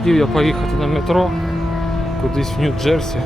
хотів я поїхати на метро кудись в Нью-Джерсі,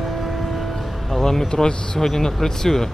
але метро сьогодні не працює.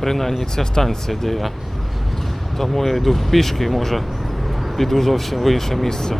Принаймні ця станція, де я. Тому я йду пішки і може піду зовсім в інше місце.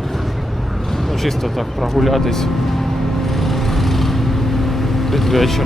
Ну, чисто так прогулятись під вечір.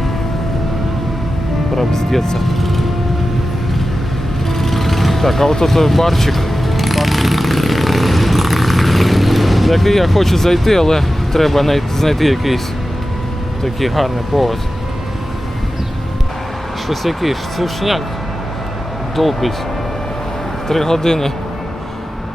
Пробздеться. Так, а от той барчик. В який я хочу зайти, але треба знайти якийсь такий гарний повод. Щось якийсь сушняк долбить. Три години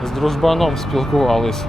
з дружбаном спілкувались.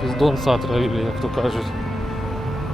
Піздонца травили, як то кажуть.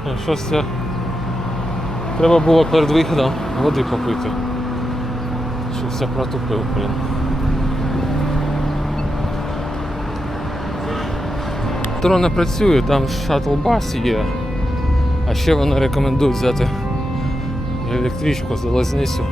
Е, Щось це треба було перед виходом води попити. Щось я протупив, блін. Метро не працює, там шаттл-бас є. А ще вони рекомендують взяти електричку залізницю.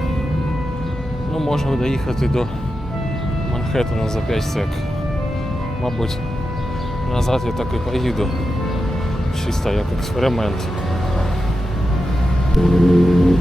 Ну, можна доїхати до Манхеттена за 5 сек. Мабуть, назад я так і поїду. Чисто як експеримент.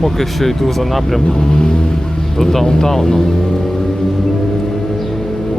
Поки що йду за напрямком до даунтауну.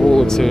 Вулиці,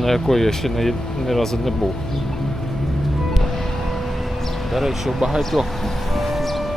на якої я ще ні, ні разу не був. До речі, у багатьох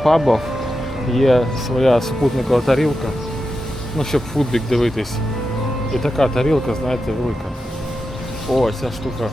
пабах є своя супутникова тарілка, ну, щоб футбік дивитись. І така тарілка, знаєте, велика. О, ця штука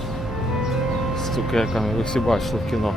з цукерками, ви всі бачили в кіно.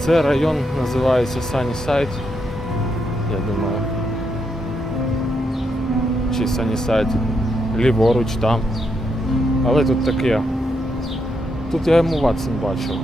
Це район називається Sunnyside, я думаю. Чи Sunnyside, ліворуч там. Але тут таке. Тут я йому Ватсон бачив.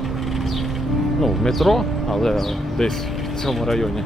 Ну, в метро, але десь в цьому районі.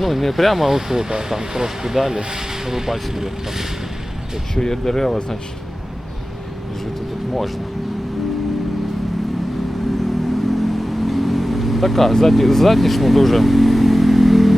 Ну, не прямо отут, а там трошки далі. Ви бачите, там. Якщо є дерева, значить жити тут можна. Така, заті- дуже.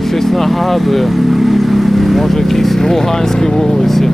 Щось нагадує. Може якісь Луганські вулиці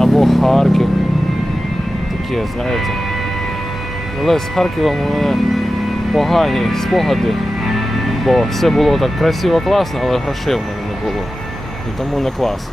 або Харків. Таке, знаєте. Але з Харковом у мене погані спогади, бо все було так красиво, класно, але грошей в мене не було. І тому не клас.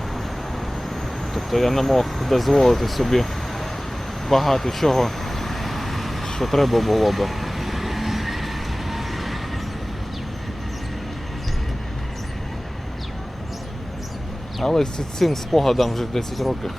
Тобто я не мог дозволити собі багато чого, що треба було би. Але цим спогадом вже 10 років.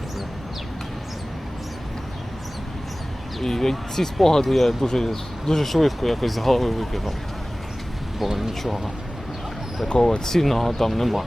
І ці спогади я дуже, дуже швидко якось з голови викинув. Бо нічого такого цінного там нема.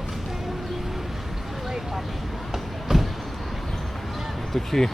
Такі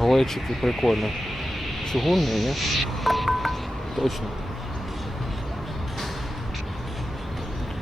глечики прикольні. Чугунні, ні? Точно.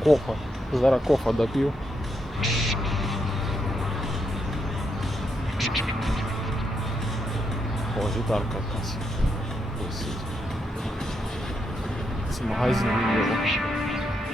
Кофа. Зараз кофа доп'ю. О, гітарка якась. Висить. Це магазин Єва.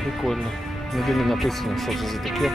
Прикольно. Ніде не написано, що це за таке.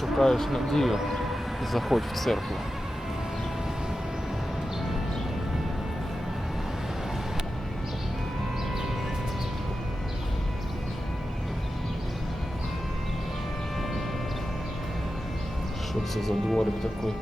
Шукаєш надію, заходь в церкву. Що це за дворик такий?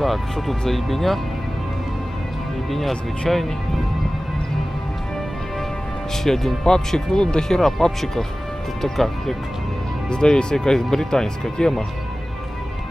Так, що тут за єбіня? Єбіня звичайні. Ще один папчик. Ну тут дохера папчиків. Тут така, як здається, якась британська тема.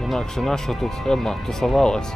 Інакше наша тут Емма тусувалась.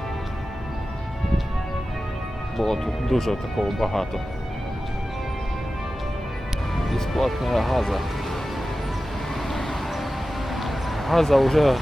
Було тут дуже такого багато. Бесплатная газа. Газа уже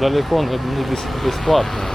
далеко не не бес- бесплатная.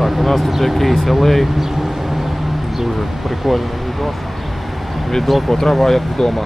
Так, у нас тут якийсь алей. Дуже прикольний відос. Відок, о, трава як вдома.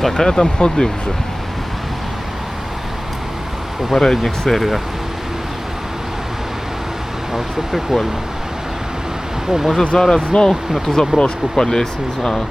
Так, а я там ходив вже. В попередніх серіях. А це прикольно. О, може зараз знов на ту заброшку полізь, не знаю.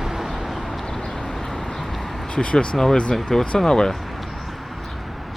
Чи щось нове знайти. Оце нове.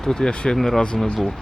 Тут я ще ні разу не був.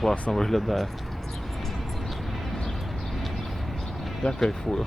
Класно виглядає. Я кайфую.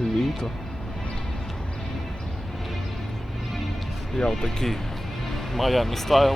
Літо. Я отакий Майами стайл.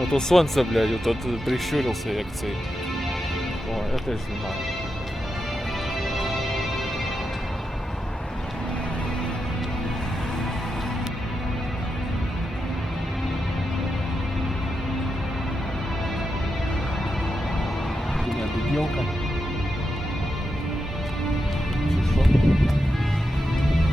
А то сонце, блядь, тут прищурився як цей. О, я теж знімаю.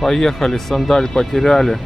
Поехали, сандаль потеряли.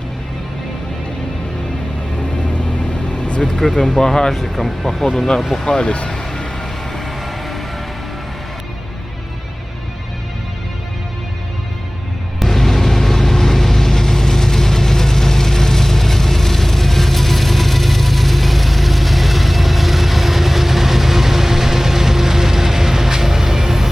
З відкритим багажником, походу набухались.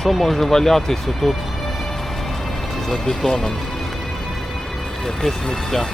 Що може валятись отут за бетоном? Яке сміття.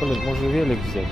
Блин, може велик взяти?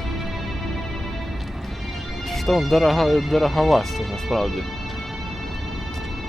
Що він дорого, дороговастий насправді.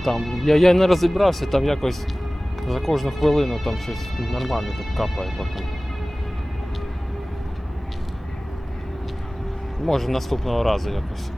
Там, я, я не розібрався, там якось за кожну хвилину там щось нормально так капає потім. Може наступного разу якось.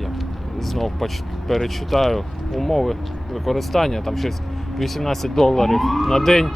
Я знов перечитаю умови використання, там щось 18 доларів на день.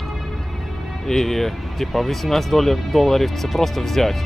І типа 18 доларів, це просто взяти.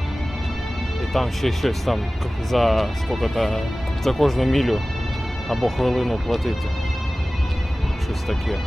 І там ще щось там за сколько-то за кожну мілю або хвилину платити. Щось таке.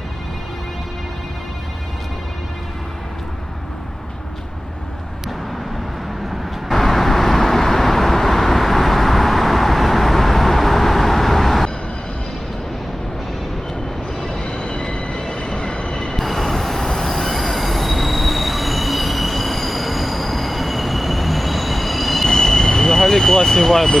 Класні вайби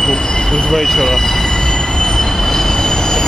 тут вечора.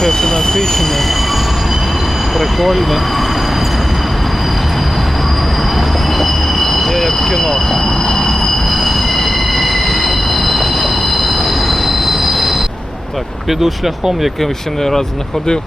Це все насичене, прикольне. Я як в кіно. Так, піду шляхом, яким ще не разу не ходив.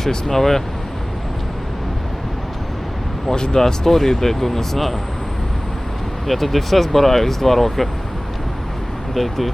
Щось нове. Може до Асторії дойду, не знаю. Я туди все збираюсь два роки дойти.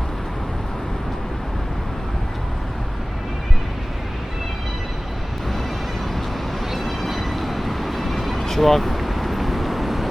Чувак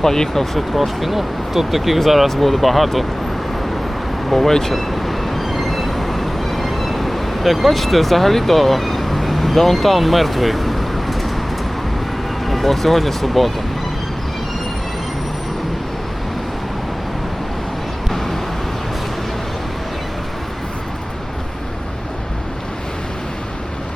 поїхав ще трошки. Ну, тут таких зараз буде багато, бо вечір. Як бачите, взагалі-то даунтаун мертвий. Бо сьогодні субота.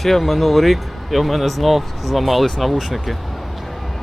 Ще минув рік і в мене знов зламались навушники.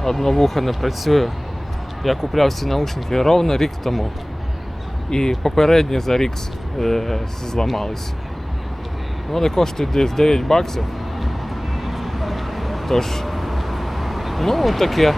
Одно вухо не працює. Я купляв ці наушники ровно рік тому. І попередні за рік е, зламались. Вони коштують десь 9 баксів. Тож, ну таке.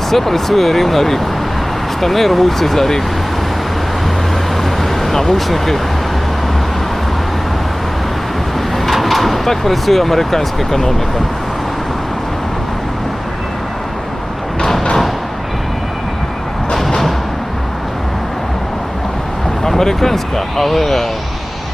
Все працює рівно рік. Штани рвуться за рік. Навушники. Так працює американська економіка. Американська, але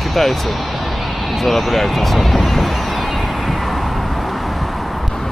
китайці заробляють на цьому.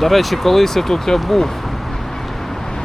До речі, колись я тут я був,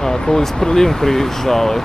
а, коли з Прилін приїжджали.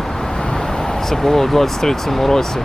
Це було у 23-му році.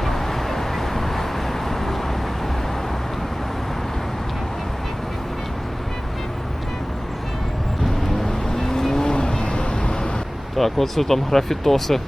Так, оце там графітоси.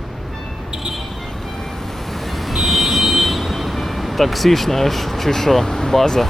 Таксішна ж чи що, база.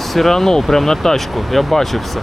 Сіранув прям на тачку, я бачив все.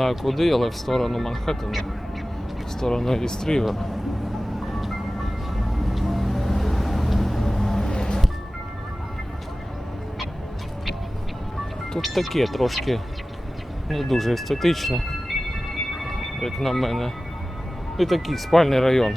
Знаю куди, але в сторону Манхеттена, в сторону Істрівер. Тут таке трошки не дуже естетично, як на мене. І такий спальний район.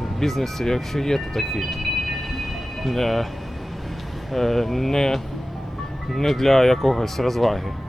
В бізнесі, якщо є, то такі. Не, е, не не для якогось розваги.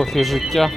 Трохи життя.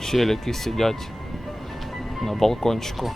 Челики сидять на балкончику.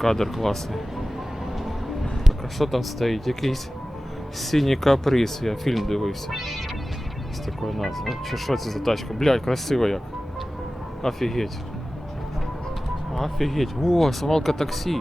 кадр класний. Так, а що там стоїть? Якийсь синій каприз, я фільм дивився. З такою назвою. Чи що це за тачка? Блядь, красиво як. Офігеть. Офігеть. О, свалка таксі.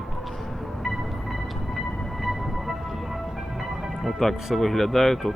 Отак все виглядає тут.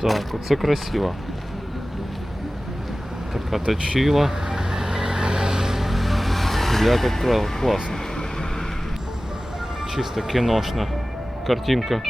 Так, оце красиво. Така точила. Я как правило классно. Чисто киношна картинка.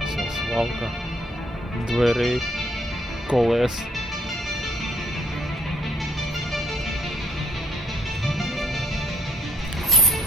Ця свалка дверей, колес.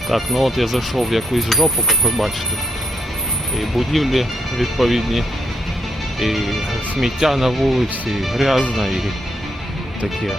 Так, ну от я зайшов в якусь жопу, як ви бачите. І будівлі відповідні, і сміття на вулиці, і грязно, і таке.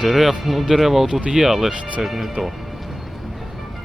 Дерев, ну дерева тут є, але ж це не то.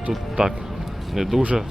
Тут так, не дуже.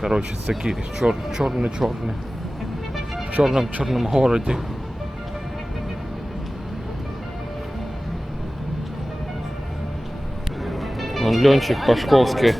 Коротше, такі чор, чорне-чорне. В чорному чорному городі. Ленчик Пашковський.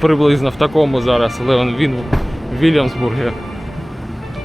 Приблизно в такому зараз, але він в Вільямсбургі.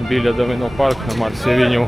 Біля Доміно Парк на Марсі Авеню,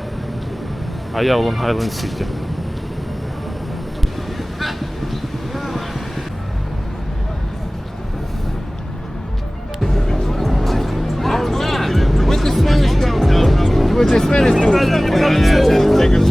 а я в Лонг-Айленд Сіті.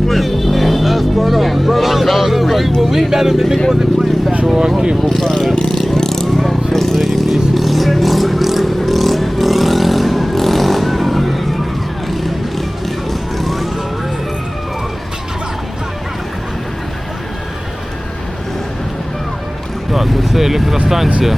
Swim. That's brother. Brother. Well, we better be big on the plane back. Чуваки якісь. Так, оце електростанція.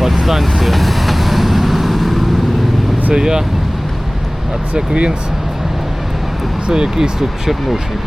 Подстанція. Це я, а це Квінс. Це якийсь тут чернушник.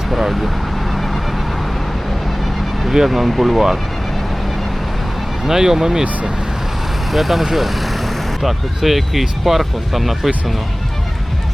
Справді. Вернон бульвар. Знайоме місце. Я там жив. Так, це якийсь парк, там написано.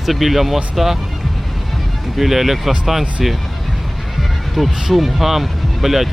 Це біля моста, біля електростанції. Тут шум, гам, блять,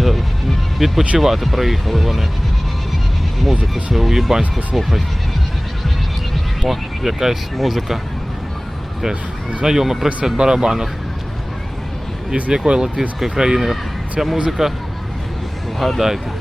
відпочивати приїхали вони. Музику свою уєбанську слухать. О, якась музика. Теж знайомий присед барабанів. Із якої латинської країни ця музика? Вгадайте.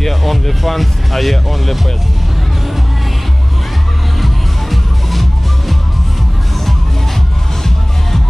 Є OnlyFans, а є OnlyPet.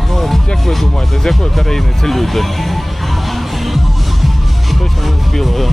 Ну, як ви думаєте, з якої країни ці люди? Точно не з білої.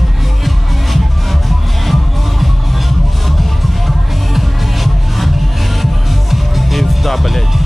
Інста, блядь.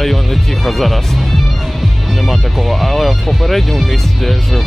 Районі тихо зараз. Нема такого. Але в попередньому місці, де я жив,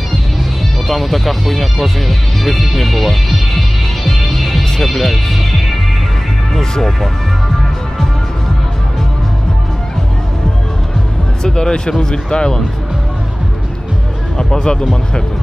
отам така хуйня кожен вихідні була. Блядь, ну жопа. Це, до речі, Рузвельт Айленд, а позаду Манхеттен.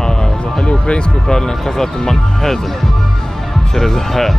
А взагалі українською правильно казати Манхеттен через Г.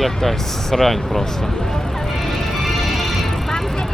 Якась срань просто.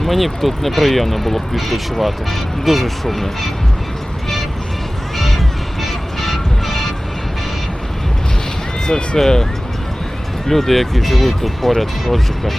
Мені б тут неприємно було б відпочивати. Дуже шумно. Це все люди, які живуть тут поряд в Роджиках.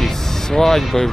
Якісь свадьби.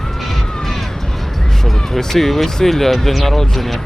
Що тут? Весілля, день народження,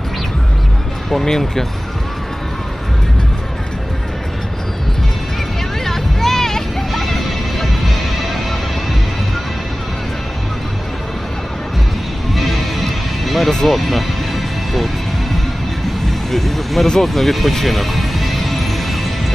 помінки. Мерзотно тут. Мерзотно відпочинок.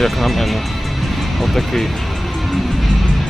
Як на мене. Отакий.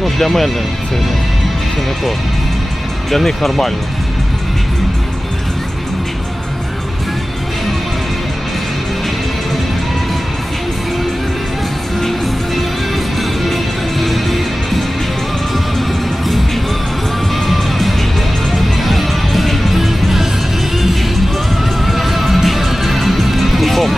Ну для мене це не, не то. Для них нормально.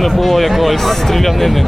не було якогось стрілянини.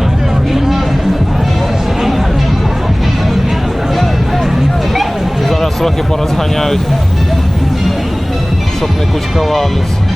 Зараз трохи порозганяють, щоб не кучкувались.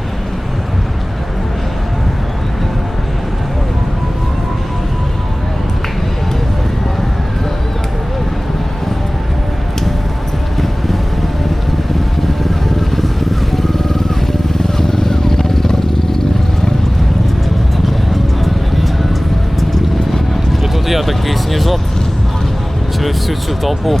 Цю толпу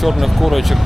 чорних курочок.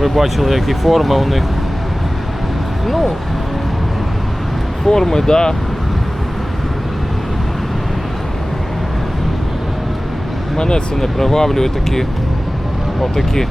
Ви бачили, які форми у них. Ну, форми, да. Мене це не приваблює такі. Отакі.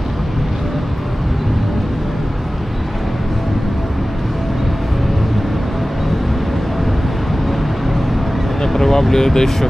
Мене приваблює дещо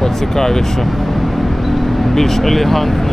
поцікавіше, більш елегантне.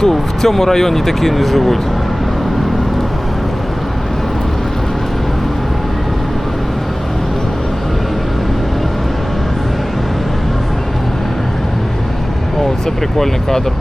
В, в цьому районі такі не живуть. О, це прикольний кадр.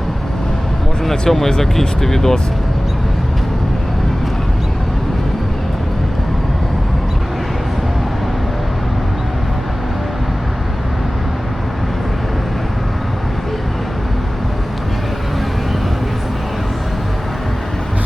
Може на цьому і закінчити відос.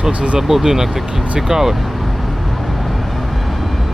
Що це за будинок такий цікавий?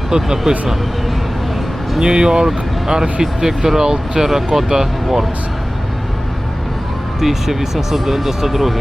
Тут написано. New York Architectural Terracotta Works. 1892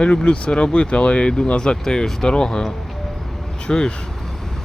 Не люблю це робити, але я йду назад тією ж дорогою. Чуєш,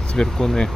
цвіркуни?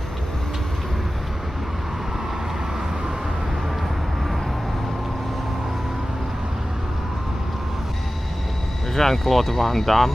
Жан-Клод Ван Дам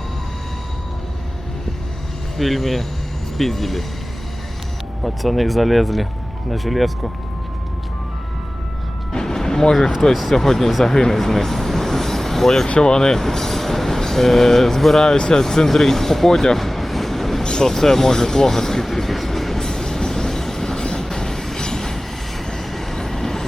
в фільмі «Спіздили». Пацани залезли на железку. Може хтось сьогодні загине з них. Бо якщо вони е, збираються центрить по потяг, то це може плохо скінчитися.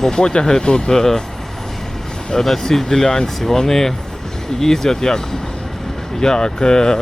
Бо потяги тут е, на цій ділянці вони їздять як, як е,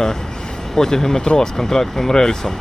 потяги метро з контрактним рельсом.